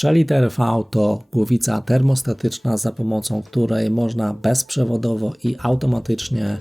Sheliter V to głowica termostatyczna, za pomocą której można bezprzewodowo i automatycznie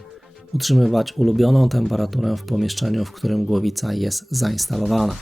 utrzymywać ulubioną temperaturę w pomieszczeniu, w którym głowica jest zainstalowana.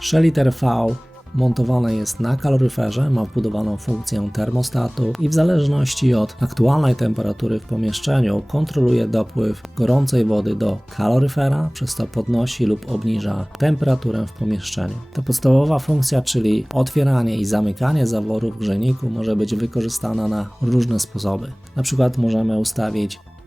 Sheliter V montowane jest na kaloryferze, ma wbudowaną funkcję termostatu i w zależności od aktualnej temperatury w pomieszczeniu kontroluje dopływ gorącej wody do kaloryfera, przez to podnosi lub obniża temperaturę w pomieszczeniu. Ta podstawowa funkcja, czyli otwieranie i zamykanie zaworów grzejniku może być wykorzystana na różne sposoby. Na przykład możemy ustawić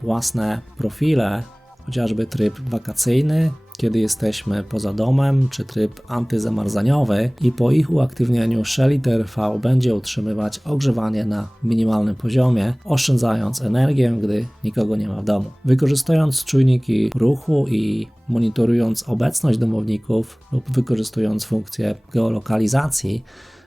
własne profile, chociażby tryb wakacyjny, kiedy jesteśmy poza domem, czy tryb antyzamarzaniowy i po ich uaktywnieniu Sheliter V będzie utrzymywać ogrzewanie na minimalnym poziomie, oszczędzając energię, gdy nikogo nie ma w domu. Wykorzystując czujniki ruchu i monitorując obecność domowników lub wykorzystując funkcję geolokalizacji,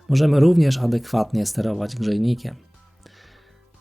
możemy również adekwatnie sterować grzejnikiem.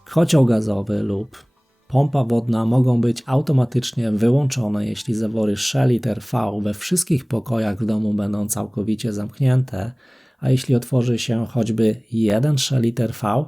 Kocioł gazowy lub pompa wodna mogą być automatycznie wyłączone, jeśli zawory Sheliter V we wszystkich pokojach w domu będą całkowicie zamknięte, a jeśli otworzy się choćby jeden Sheliter V,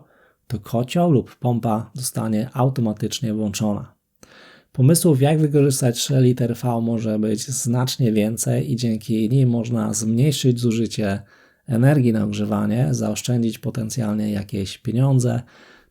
to kocioł lub pompa zostanie automatycznie włączona. Pomysłów, jak wykorzystać Sheliter V może być znacznie więcej i dzięki nim można zmniejszyć zużycie energii na ogrzewanie, zaoszczędzić potencjalnie jakieś pieniądze,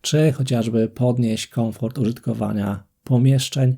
czy chociażby podnieść komfort użytkowania pomieszczeń,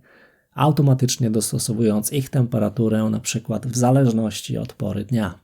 automatycznie dostosowując ich temperaturę na przykład w zależności od pory dnia.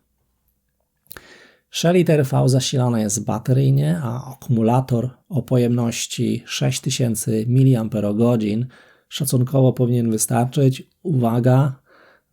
Sheliter V zasilana jest bateryjnie, a akumulator o pojemności 6000 mAh szacunkowo powinien wystarczyć, uwaga,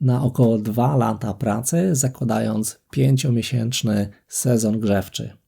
na około 2 lata pracy, zakładając 5-miesięczny sezon grzewczy.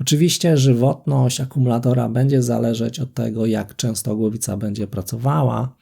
Oczywiście żywotność akumulatora będzie zależeć od tego, jak często głowica będzie pracowała,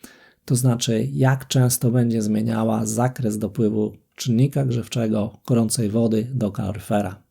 to znaczy jak często będzie zmieniała zakres dopływu czynnika grzewczego gorącej wody do kaloryfera.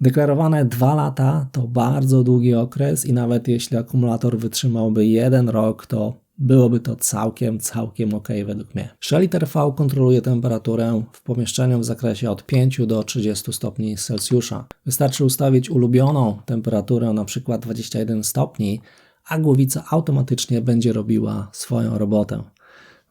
Deklarowane 2 lata to bardzo długi okres i nawet jeśli akumulator wytrzymałby jeden rok, to byłoby to całkiem, całkiem ok według mnie. Sheliter V kontroluje temperaturę w pomieszczeniu w zakresie od 5 do 30 stopni Celsjusza. Wystarczy ustawić ulubioną temperaturę, na przykład 21 stopni, a głowica automatycznie będzie robiła swoją robotę.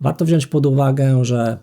Warto wziąć pod uwagę, że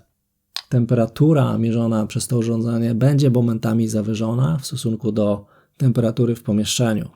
temperatura mierzona przez to urządzenie będzie momentami zawyżona w stosunku do temperatury w pomieszczeniu.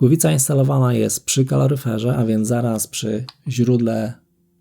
Głowica instalowana jest przy kaloryferze, a więc zaraz przy źródle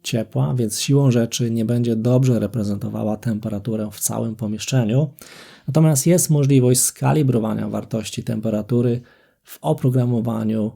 ciepła, więc siłą rzeczy nie będzie dobrze reprezentowała temperaturę w całym pomieszczeniu. Natomiast jest możliwość skalibrowania wartości temperatury w oprogramowaniu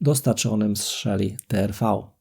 dostarczonym z Shelly TRV.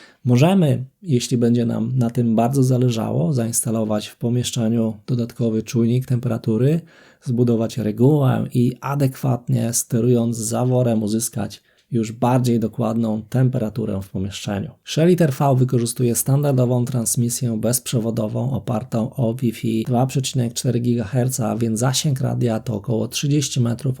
Możemy, jeśli będzie nam na tym bardzo zależało, zainstalować w pomieszczeniu dodatkowy czujnik temperatury, zbudować regułę i adekwatnie sterując zaworem uzyskać już bardziej dokładną temperaturę w pomieszczeniu. Sheliter V wykorzystuje standardową transmisję bezprzewodową opartą o Wi-Fi 2,4 GHz, więc zasięg radia to około 30 metrów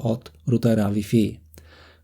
od routera Wi-Fi.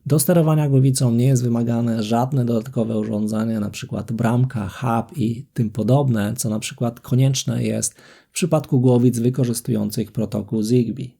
Do sterowania głowicą nie jest wymagane żadne dodatkowe urządzenie, np. bramka, hub i tym podobne, co przykład konieczne jest w przypadku głowic wykorzystujących protokół Zigbee.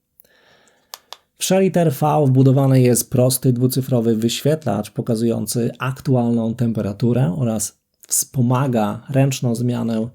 W Sheliter V wbudowany jest prosty dwucyfrowy wyświetlacz pokazujący aktualną temperaturę oraz wspomaga ręczną zmianę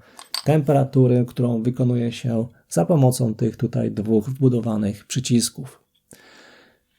temperatury, którą wykonuje się za pomocą tych tutaj dwóch wbudowanych przycisków.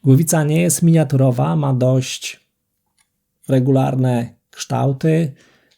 Głowica nie jest miniaturowa, ma dość regularne kształty.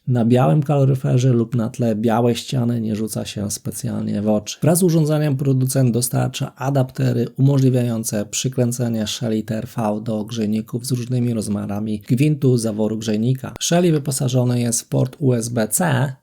Na białym kaloryferze lub na tle białej ściany nie rzuca się specjalnie w oczy. Wraz z urządzeniem producent dostarcza adaptery umożliwiające przykręcenie Shelly TRV do grzejników z różnymi rozmiarami gwintu zaworu grzejnika. Shelly wyposażony jest w port USB-C,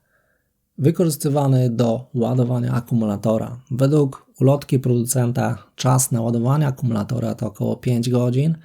wykorzystywany do ładowania akumulatora. Według ulotki producenta czas naładowania akumulatora to około 5 godzin.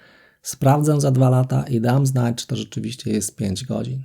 Sprawdzę za 2 lata i dam znać, czy to rzeczywiście jest 5 godzin.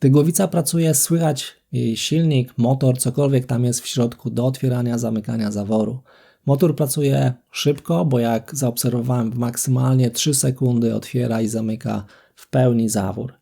Gdy głowica pracuje, słychać jej silnik, motor, cokolwiek tam jest w środku do otwierania, zamykania zaworu. Motor pracuje szybko, bo jak zaobserwowałem, w maksymalnie 3 sekundy otwiera i zamyka w pełni zawór.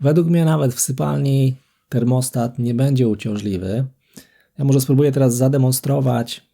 Według mnie nawet w sypalni termostat nie będzie uciążliwy. Ja może spróbuję teraz zademonstrować,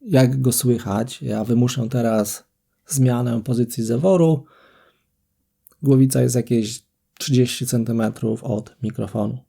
jak go słychać. Ja wymuszę teraz zmianę pozycji zaworu. Głowica jest jakieś 30 cm od mikrofonu.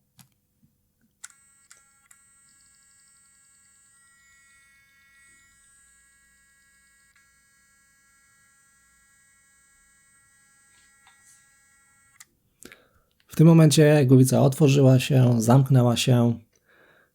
Tym momencie głowica otworzyła się, zamknęła się.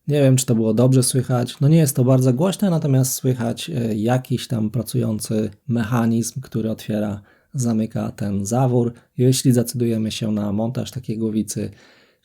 Nie wiem, czy to było dobrze słychać. No nie jest to bardzo głośne, natomiast słychać e, jakiś tam pracujący mechanizm, który otwiera, zamyka ten zawór. Jeśli zdecydujemy się na montaż takiej głowicy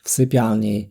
w sypialni,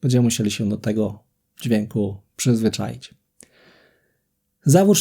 będziemy musieli się do tego dźwięku przyzwyczaić. Zawór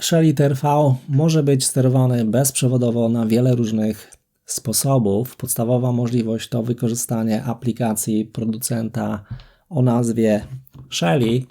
Shelly TRV może być sterowany bezprzewodowo na wiele różnych sposobów. Podstawowa możliwość to wykorzystanie aplikacji producenta o nazwie Shelly.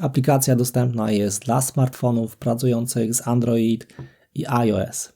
Aplikacja dostępna jest dla smartfonów pracujących z Android i iOS.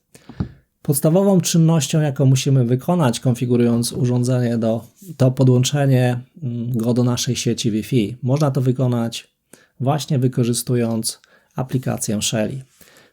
Podstawową czynnością, jaką musimy wykonać, konfigurując urządzenie, do, to podłączenie mm, go do naszej sieci Wi-Fi. Można to wykonać właśnie wykorzystując aplikację Shelly.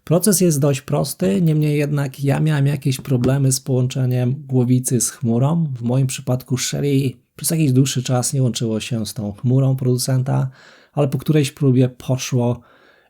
Proces jest dość prosty, niemniej jednak ja miałem jakieś problemy z połączeniem głowicy z chmurą. W moim przypadku Shelly przez jakiś dłuższy czas nie łączyło się z tą chmurą producenta, ale po którejś próbie poszło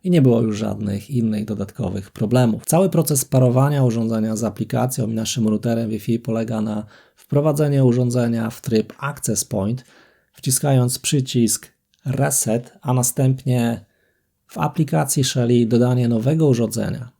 i nie było już żadnych innych dodatkowych problemów. Cały proces parowania urządzenia z aplikacją i naszym routerem Wi-Fi polega na wprowadzeniu urządzenia w tryb Access Point, wciskając przycisk Reset, a następnie w aplikacji Shelly dodanie nowego urządzenia.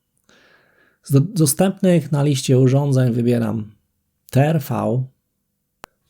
Z dostępnych na liście urządzeń wybieram TRV.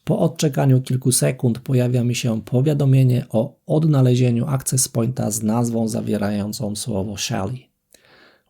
Po odczekaniu kilku sekund pojawia mi się powiadomienie o odnalezieniu access pointa z nazwą zawierającą słowo Shelly.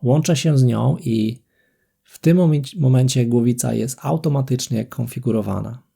Łączę się z nią i w tym momencie głowica jest automatycznie konfigurowana.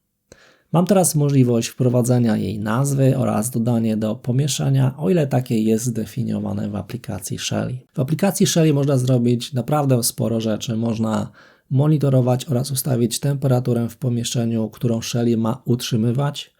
Mam teraz możliwość wprowadzenia jej nazwy oraz dodanie do pomieszania, o ile takie jest zdefiniowane w aplikacji Shelly. W aplikacji Shelly można zrobić naprawdę sporo rzeczy. Można monitorować oraz ustawić temperaturę w pomieszczeniu, którą Shelly ma utrzymywać.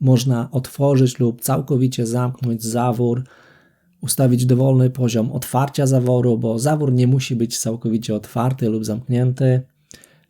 Można otworzyć lub całkowicie zamknąć zawór, ustawić dowolny poziom otwarcia zaworu, bo zawór nie musi być całkowicie otwarty lub zamknięty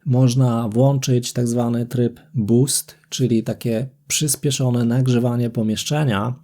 można włączyć tak zwany tryb boost, czyli takie przyspieszone nagrzewanie pomieszczenia.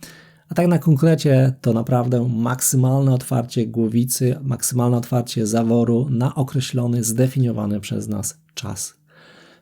A tak na konkrecie to naprawdę maksymalne otwarcie głowicy, maksymalne otwarcie zaworu na określony, zdefiniowany przez nas czas.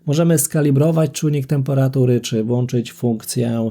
Możemy skalibrować czujnik temperatury, czy włączyć funkcję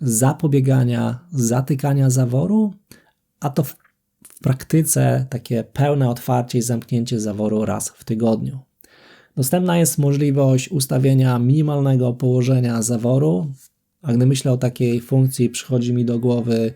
zapobiegania zatykania zaworu, a to w, w praktyce takie pełne otwarcie i zamknięcie zaworu raz w tygodniu. Dostępna jest możliwość ustawienia minimalnego położenia zaworu. A gdy myślę o takiej funkcji, przychodzi mi do głowy,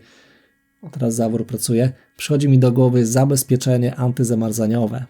teraz zawór pracuje, przychodzi mi do głowy zabezpieczenie antyzamarzaniowe.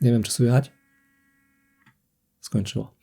Nie wiem, czy słychać? Skończyło.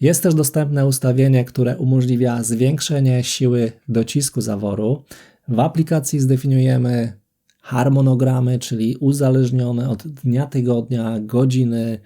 Jest też dostępne ustawienie, które umożliwia zwiększenie siły docisku zaworu. W aplikacji zdefiniujemy harmonogramy, czyli uzależnione od dnia tygodnia, godziny,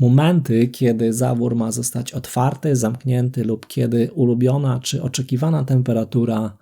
momenty, kiedy zawór ma zostać otwarty, zamknięty lub kiedy ulubiona czy oczekiwana temperatura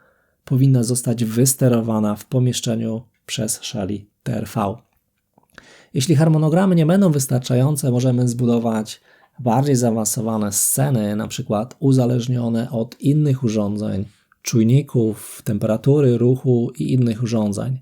powinna zostać wysterowana w pomieszczeniu przez Shelly TRV. Jeśli harmonogramy nie będą wystarczające, możemy zbudować bardziej zaawansowane sceny, na przykład uzależnione od innych urządzeń, czujników, temperatury, ruchu i innych urządzeń.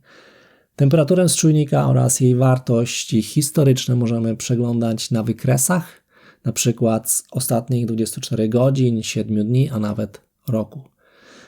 Temperaturę z czujnika oraz jej wartości historyczne możemy przeglądać na wykresach, na przykład z ostatnich 24 godzin, 7 dni, a nawet roku.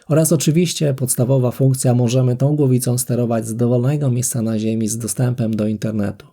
Oraz oczywiście podstawowa funkcja możemy tą głowicą sterować z dowolnego miejsca na Ziemi z dostępem do internetu.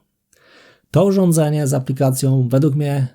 To urządzenie z aplikacją według mnie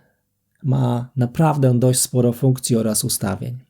ma naprawdę dość sporo funkcji oraz ustawień.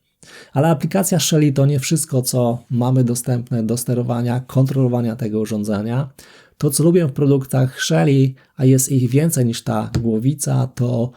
Ale aplikacja Shelly to nie wszystko, co mamy dostępne do sterowania, kontrolowania tego urządzenia. To, co lubię w produktach Shelly, a jest ich więcej niż ta głowica, to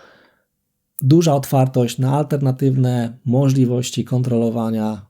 duża otwartość na alternatywne możliwości kontrolowania,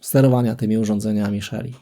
sterowania tymi urządzeniami Shelly.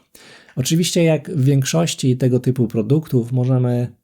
Oczywiście, jak w większości tego typu produktów, możemy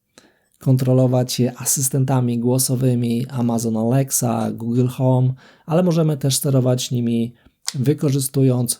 kontrolować je asystentami głosowymi Amazon Alexa, Google Home, ale możemy też sterować nimi wykorzystując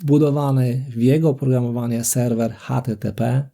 wbudowany w jego oprogramowanie serwer HTTP.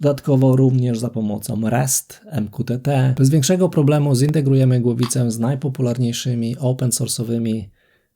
Dodatkowo również za pomocą REST, MQTT. Bez większego problemu zintegrujemy głowicę z najpopularniejszymi open source'owymi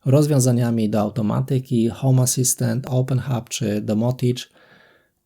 rozwiązaniami do automatyki, Home Assistant, OpenHub czy Domotic.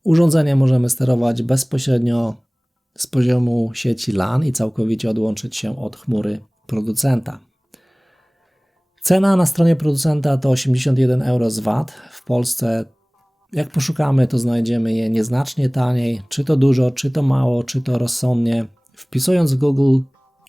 Urządzenie możemy sterować bezpośrednio z poziomu sieci LAN i całkowicie odłączyć się od chmury producenta. Cena na stronie producenta to 81 euro z VAT. W Polsce, jak poszukamy, to znajdziemy je nieznacznie taniej. Czy to dużo, czy to mało, czy to rozsądnie. Wpisując w Google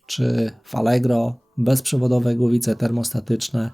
czy w Allegro bezprzewodowe głowice termostatyczne,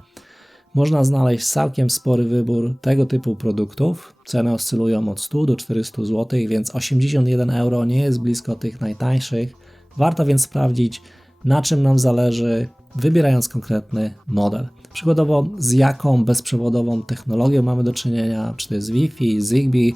można znaleźć całkiem spory wybór tego typu produktów. Ceny oscylują od 100 do 400 zł, więc 81 euro nie jest blisko tych najtańszych. Warto więc sprawdzić, na czym nam zależy, wybierając konkretny model. Przykładowo, z jaką bezprzewodową technologią mamy do czynienia, czy to jest Wi-Fi, Zigbee,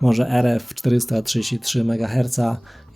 może RF 433 MHz.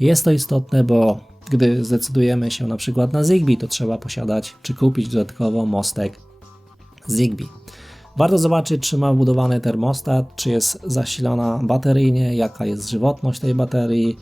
Jest to istotne, bo gdy zdecydujemy się na przykład na Zigbee, to trzeba posiadać czy kupić dodatkowo mostek Zigbee. Warto zobaczyć, czy ma wbudowany termostat, czy jest zasilana bateryjnie, jaka jest żywotność tej baterii,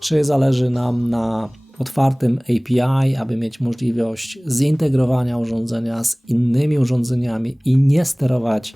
czy zależy nam na otwartym API, aby mieć możliwość zintegrowania urządzenia z innymi urządzeniami i nie sterować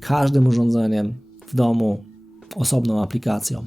każdym urządzeniem w domu osobną aplikacją.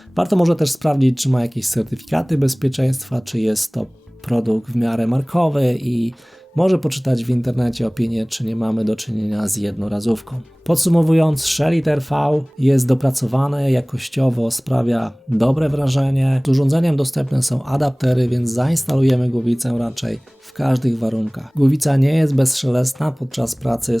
Warto może też sprawdzić, czy ma jakieś certyfikaty bezpieczeństwa, czy jest to produkt w miarę markowy i może poczytać w internecie opinię, czy nie mamy do czynienia z jednorazówką. Podsumowując, Shelly V jest dopracowane, jakościowo sprawia dobre wrażenie. Z urządzeniem dostępne są adaptery, więc zainstalujemy głowicę raczej w każdych warunkach. Głowica nie jest bezszelestna, podczas pracy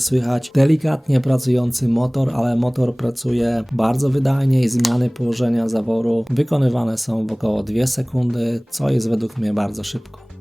słychać delikatnie pracujący motor, ale motor pracuje bardzo wydajnie i zmiany położenia zaworu wykonywane są w około 2 sekundy, co jest według mnie bardzo szybko.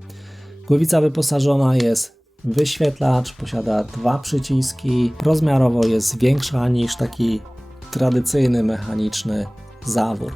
Głowica wyposażona jest w wyświetlacz, posiada dwa przyciski, rozmiarowo jest większa niż taki tradycyjny mechaniczny zawór.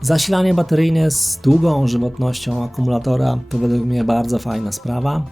Zasilanie bateryjne z długą żywotnością akumulatora to według mnie bardzo fajna sprawa.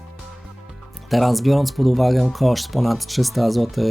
Teraz biorąc pod uwagę koszt ponad 300 zł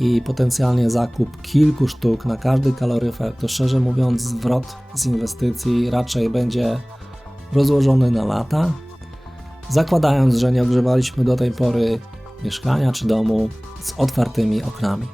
i potencjalnie zakup kilku sztuk na każdy kaloryfer, to szczerze mówiąc zwrot z inwestycji raczej będzie rozłożony na lata, zakładając, że nie ogrzewaliśmy do tej pory mieszkania czy domu z otwartymi oknami.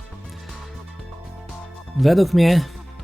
Według mnie,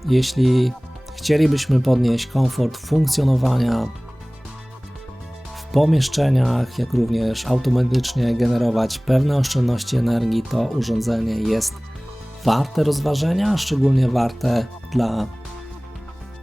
jeśli chcielibyśmy podnieść komfort funkcjonowania w pomieszczeniach, jak również automatycznie generować pewne oszczędności energii, to urządzenie jest warte rozważenia, szczególnie warte dla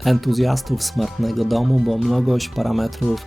entuzjastów smartnego domu, bo mnogość parametrów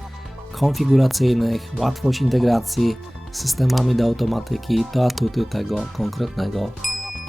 konfiguracyjnych, łatwość integracji z systemami do automatyki to atuty tego konkretnego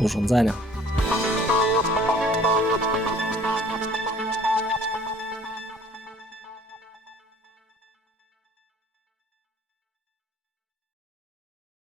urządzenia.